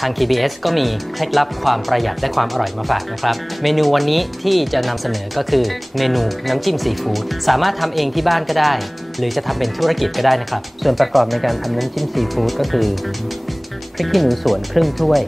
ทาง KBS ก็มีเคล็ดลับความประหยัดและความอร่อยมาฝากนะครับ เมนูวันนี้ที่จะนำเสนอก็คือเมนูน้ำจิ้มซีฟู้ดสามารถทำเองที่บ้านก็ได้ หรือจะทำเป็นธุรกิจก็ได้นะครับ ส่วนประกอบในการทำน้ำจิ้มซีฟู้ดก็คือพริกขี้หนูสวนครึ่งถ้วย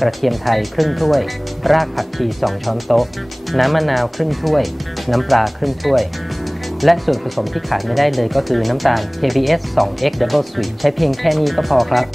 กระเทียมไทยครึ่งถ้วย รากผักชี 2 ช้อนโต๊ะ น้ำมะนาวครึ่งถ้วย น้ำปลาครึ่งถ้วยและส่วนผสมที่ขาดไม่ได้เลยก็คือน้ำตาล KBS 2X Double Sweet ใช้เพียงแค่นี้ก็พอครับ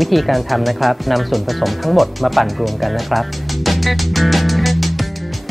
วิธีการทำนะครับนำส่วนผสมทั้งหมดมาปั่นรวมกันนะครับ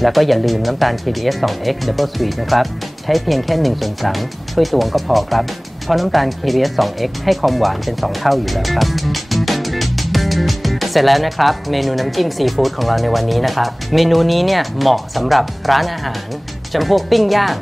แล้วก็อย่าลืมน้ำตาล KBS 2X Double Sweet นะครับ ใช้เพียงแค่1ส่วน3ถ้วยตวงก็พอครับ เพราะน้ำตาล KBS 2X ให้ความหวานเป็น 2 เท่าอยู่แล้วครับ เสร็จแล้วนะครับ เมนูน้ำจิ้มซีฟู้ดของเราในวันนี้นะครับ เมนูนี้เนี่ยเหมาะสำหรับร้านอาหารจำพวกปิ้งย่าง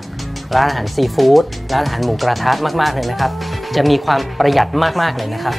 ร้านอาหารซีฟู้ดร้านอาหารหมูกระทะมากๆเลยนะครับจะมีความประหยัดมาก ๆ เลยนะครับ